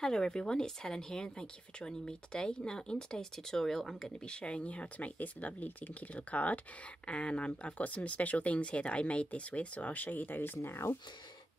Hello everyone, it's Helen here and thank you for joining me today. Now in today's tutorial I'm going to be showing you how to make this lovely dinky little card and i have got some special things here that I made this with so I'll show you those now.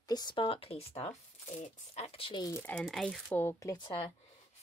This sparkly stuff, it's actually an A4 glitter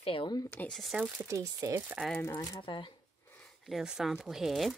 film. It's a self-adhesive um, I have a, a little sample here.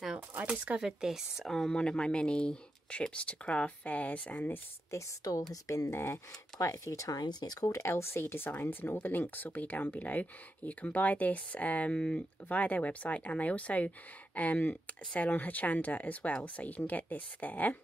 Now I discovered this on one of my many trips to craft fairs and this this stall has been there quite a few times and it's called LC Designs and all the links will be down below. You can buy this um, via their website and they also um, sell on Hochanda as well so you can get this there.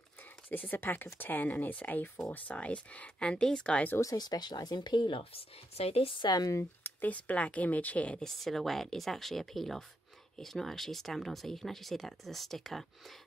So this is a pack of 10 and it's A4 size. And these guys also specialize in peel offs so this um this black image here this silhouette is actually a peel off it's not actually stamped on so you can actually see that there's a sticker.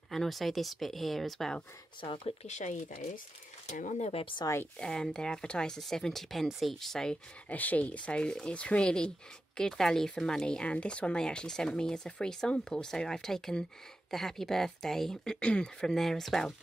And also this bit here as well. So I'll quickly show you those. Um, on their website um, they're advertised as 70 pence each so a sheet. So it's really good value for money. And this one they actually sent me as a free sample so I've taken the happy birthday from there as well.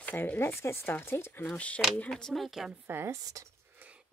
So let's get started and I'll show you how to make it. first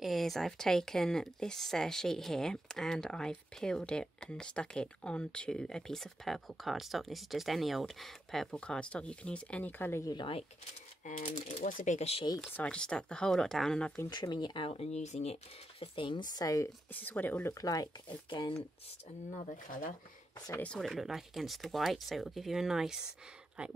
is I've taken this uh, sheet here and I've peeled it and stuck it onto a piece of purple cardstock. This is just any old purple cardstock. You can use any colour you like. Um, it was a bigger sheet so I just stuck the whole lot down and I've been trimming it out and using it for things. So this is what it will look like against another colour. So this is what it looked like against the white. So it will give you a nice like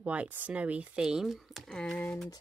white snowy theme and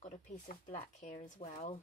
got a piece of black here as well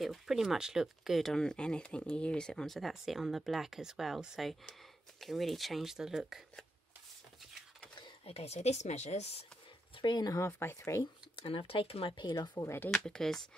it will pretty much look good on anything you use it on. So that's it on the black as well. So you can really change the look. Okay, so this measures three and a half by three. And I've taken my peel off already because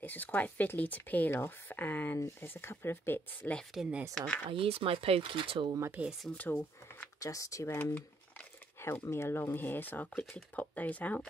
this was quite fiddly to peel off and there's a couple of bits left in there. So I, I use my pokey tool, my piercing tool, just to um, help me along here. So I'll quickly pop those out.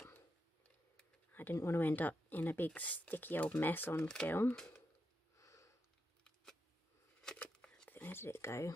I didn't want to end up in a big sticky old mess on film. Where did it go?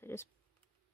So just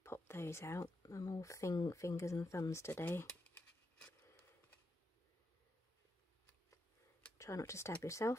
pop those out. I'm all thing, fingers and thumbs today. Try not to stab yourself.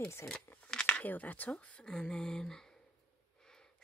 Okay, so let's peel that off and then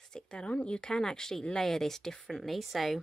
stick that on. You can actually layer this differently, so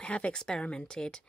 I have experimented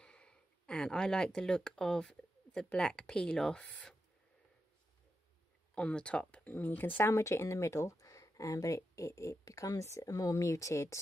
and I like the look of the black peel off on the top. I mean, you can sandwich it in the middle, um, but it, it, it, becomes more muted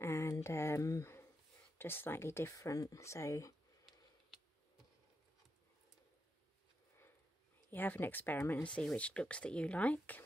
and um, just slightly different. So you have an experiment and see which looks that you like.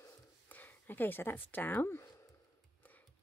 Okay, so that's down.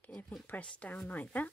Get everything pressed down like that.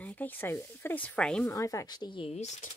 Okay, so for this frame, I've actually used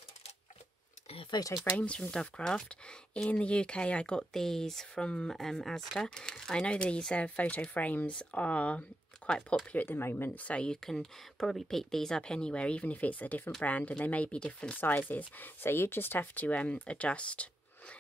uh, photo frames from Dovecraft. In the UK, I got these from um, Asda. I know these uh, photo frames are quite popular at the moment, so you can probably pick these up anywhere, even if it's a different brand, and they may be different sizes. So you just have to um, adjust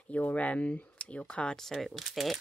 your um, your card so it will fit.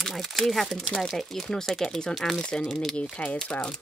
And I do happen to know that you can also get these on Amazon in the UK as well.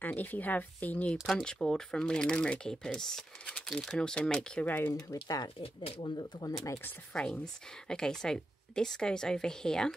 And if you have the new punch board from We Are Memory Keepers, you can also make your own with that, it, the, one, the one that makes the frames. Okay, so this goes over here,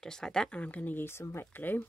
just like that, and I'm going to use some wet glue.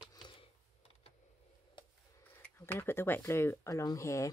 I'm going to put the wet glue along here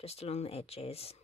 just along the edges.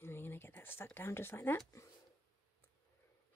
And we're going to get that stuck down just like that.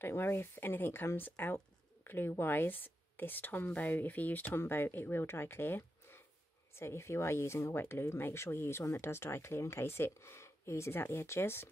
Don't worry if anything comes out glue wise. This Tombow, if you use Tombow, it will dry clear. So if you are using a wet glue, make sure you use one that does dry clear in case it oozes out the edges.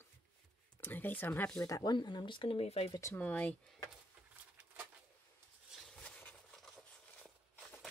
Okay, so I'm happy with that one. And I'm just going to move over to my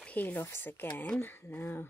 peel-offs again. Now,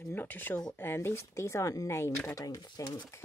I'm not too sure. Um, these, these aren't named, I don't think.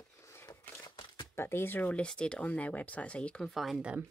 but these are all listed on their website so you can find them.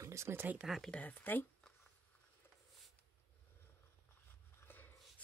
I'm just going to take the happy birthday.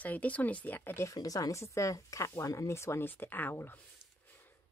So this one is the, a different design. This is the cat one and this one is the owl.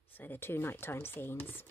So the two nighttime scenes.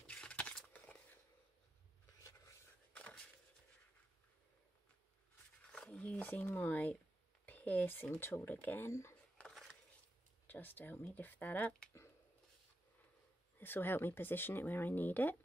So using my piercing tool again, just to help me lift that up. This will help me position it where I need it.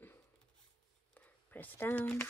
Press down.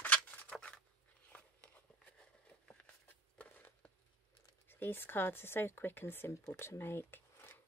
These cards are so quick and simple to make.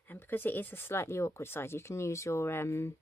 And because it is a slightly awkward size you can use your um,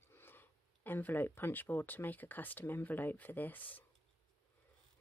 envelope punch board to make a custom envelope for this.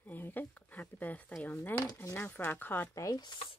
There we go. Got happy birthday on there. And now for our card base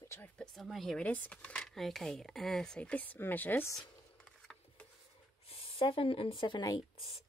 which I've put somewhere. Here it is. Okay uh, so this measures 7 and 7 eighths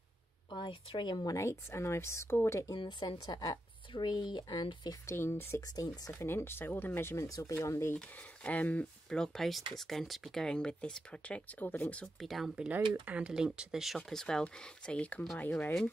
by 3 and 1 eighths and I've scored it in the centre at 3 and 15 sixteenths of an inch. So all the measurements will be on the um, blog post that's going to be going with this project. All the links will be down below and a link to the shop as well so you can buy your own.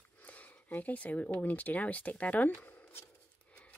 Okay so all we need to do now is stick that on.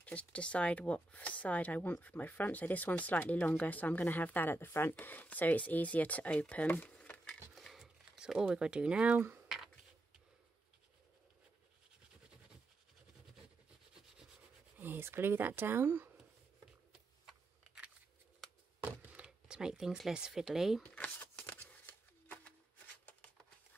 Just decide what side I want for my front. So this one's slightly longer so I'm going to have that at the front so it's easier to open. So all we've got to do now is glue that down to make things less fiddly.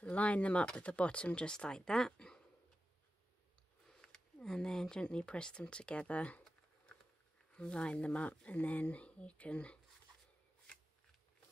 Line them up at the bottom just like that and then gently press them together line them up and then you can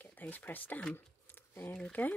get those pressed down. There we go.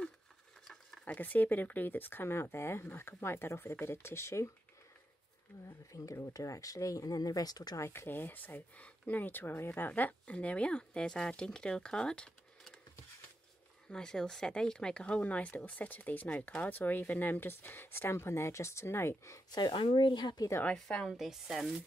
I can see a bit of glue that's come out there. I can wipe that off with a bit of tissue a finger will do actually and then the rest will dry clear so no need to worry about that. And there we are. There's our dinky little card. Nice little set there. You can make a whole nice little set of these note cards or even um, just stamp on there just to note. So I'm really happy that I found this um,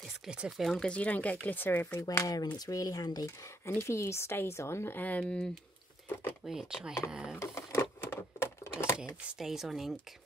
this glitter film because you don't get glitter everywhere and it's really handy. And if you use StazOn um, which I have just here StazOn ink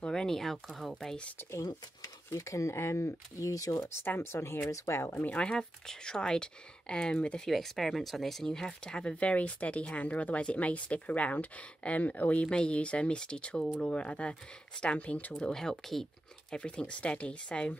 or any alcohol based ink you can um, use your stamps on here as well. I mean, I have tried um, with a few experiments on this, and you have to have a very steady hand, or otherwise it may slip around. Um, or you may use a MISTI tool or other stamping tool that will help keep everything steady. So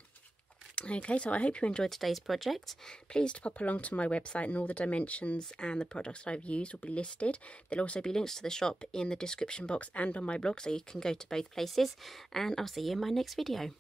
Okay, so I hope you enjoyed today's project. Please pop along to my website and all the dimensions and the products that I've used will be listed. There'll also be links to the shop in the description box and on my blog so you can go to both places. And I'll see you in my next video.